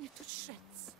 me to shreds.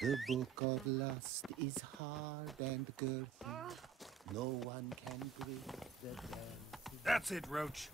The book of lust is hard and girthy. No one can grip the damn. That's it, Roach.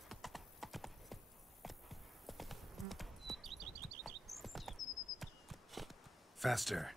Faster.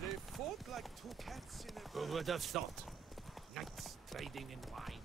They fought like two cats in a... Who would have thought? Knights trading in wine.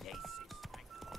Places, my God.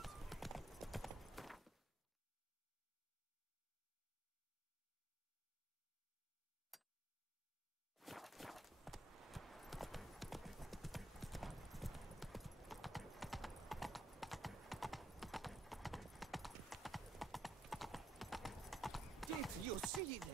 Did you see them?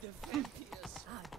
The vampires. Hardly.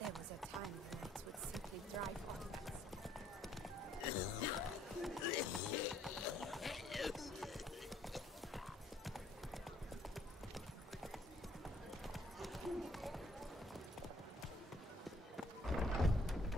There was a time the rats would simply drive on us.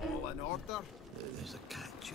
All in order? There's a catch.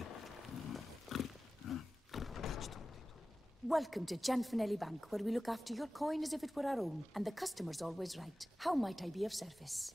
Welcome to Cianfanelli Bank, where we look after your coin as if it were our own, and the customer's always right. How might I be of service?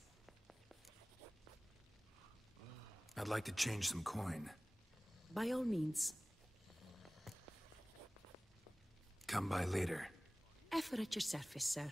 I'd like to change some coin. By all means. Come by later. Ever at your service, sir.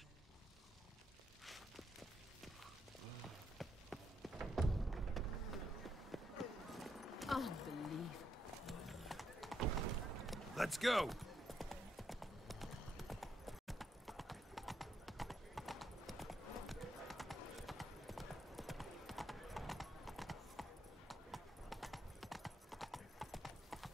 Let's go.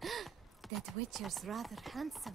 That Witcher's rather handsome.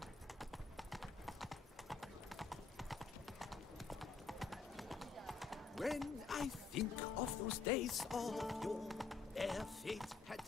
When I think of those days of yore, ere fate had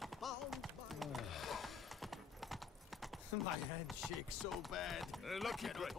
my... my hand shakes so bad. Uh, lucky break.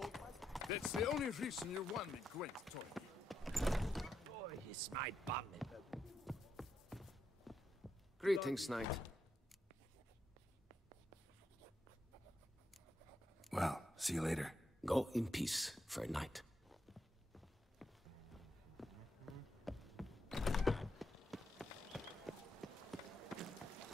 That's the only reason you want me, Gwent, Torgy. Boy, he's my bum. Greetings, knight. Well, see you later. Go in peace for a night.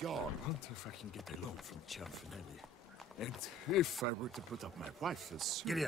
Be gone. Wonder if I can get a loan from Cianfanelli. And if I were to put up my wife as Giddy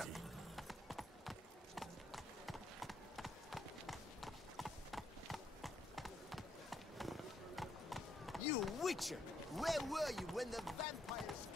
You Witcher! Where were you when the vampires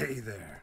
Hey there.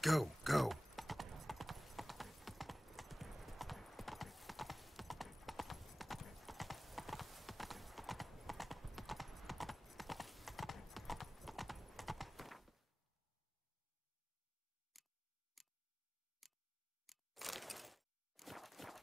Go, go.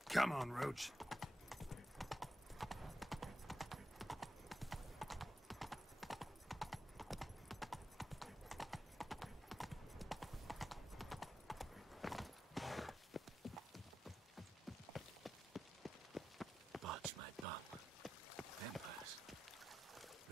Come on, Roach. Budge my bum.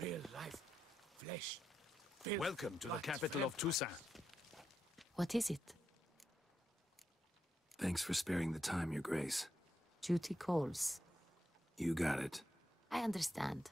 Pale life, flesh. Filth, Welcome to the capital of vampires. Toussaint. What is it? Thanks for sparing the time, Your Grace. Duty calls. You got it. I understand.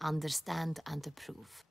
Understand and approve.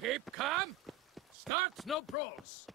Keep calm. Start no brawls.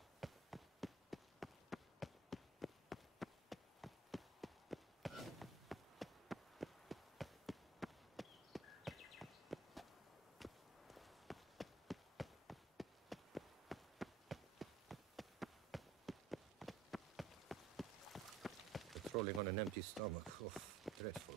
Patrolling on an empty stomach. Oh, dreadful.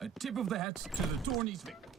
A tip of the hat to the Dornies victim.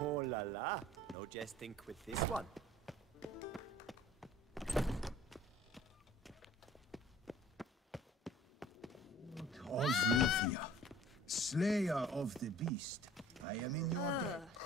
Oh la la. No jesting with this one. Slayer of the beast, I am in your ah. debt.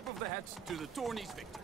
Tip of the hat to the tourney's victor.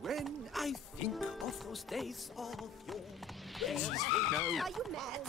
When I think of those days of your days, Are you mad?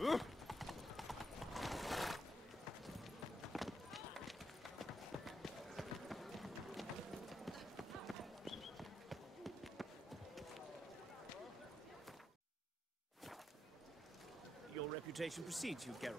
Your reputation precedes you, Geralt.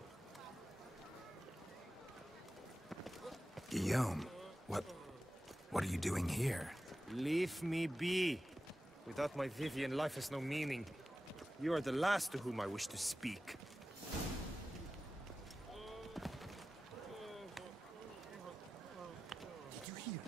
Guillaume, what... what are you doing here? Leave me be. Without my Vivienne, life has no meaning. You are the last to whom I wish to speak. Did you hear?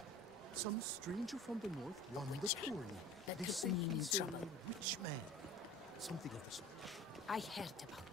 Some stranger from the north won the tourney. That They could say bring me in he's a rich man. Something of the sort. I heard about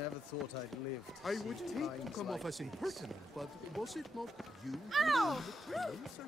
Never thought I'd live. to I see would take to times come like off as this. impertinent, but was it not you who Ow! named the town, Sir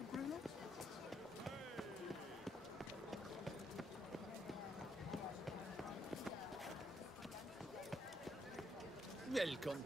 welcome.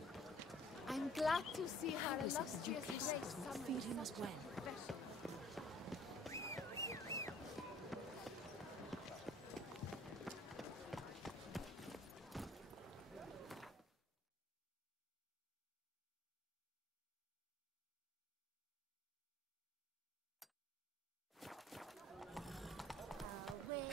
I'm glad to see her How is it that you illustrious guess grace was not summoned feeding us such a well?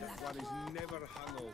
that one is never hungover.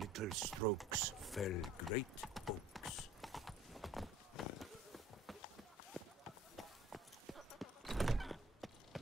Little strokes fell great oaks.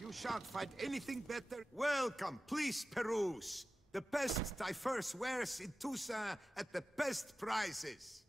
You shan't find anything better. Welcome, please peruse. The best diverse wares in Toussaint at the best prices.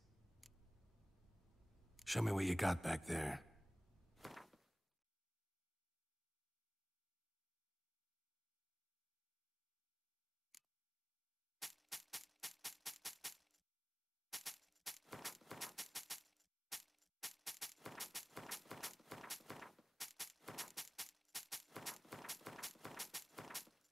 Show me what you got back there.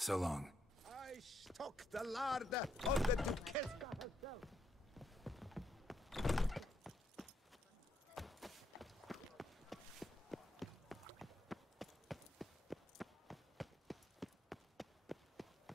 So long. I stock the larder of the Duquesne herself.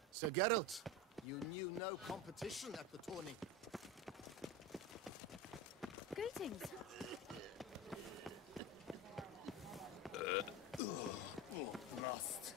Sir Geralt, you knew no competition at the tourney. Greetings. Uh, oh, blast.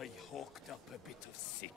I hawked up a bit of sick.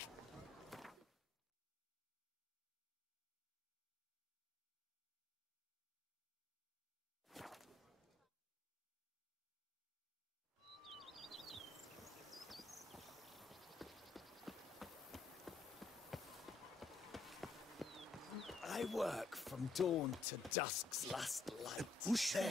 I work from dawn to dusk's last light. Bush then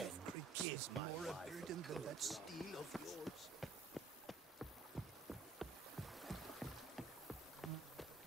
is my more a burden than that steel of yours.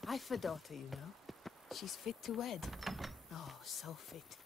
I've a daughter, you know. She's fit to wed. Oh, so fit.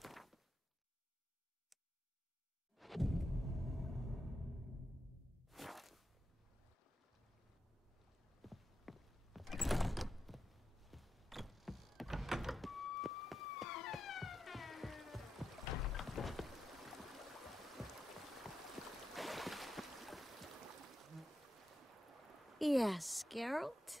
Yes, Geralt?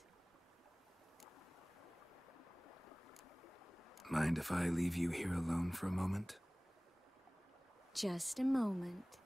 Mind if I leave you here alone for a moment? Just a moment.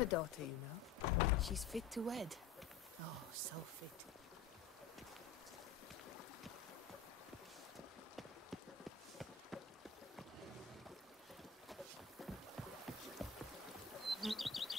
A daughter, you know. She's fit to wed. Oh, so fit.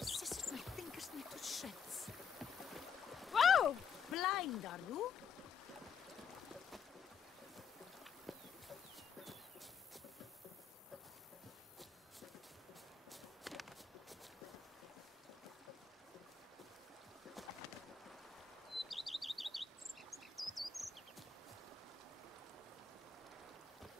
Sisters, my fingers need to shreds. Whoa! Blind, are you?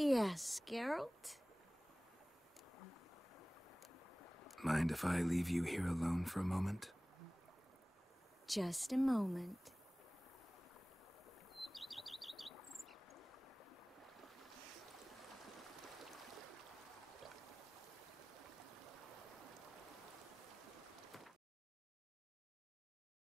Yes, Geralt? Mind if I leave you here alone for a moment? Just a moment.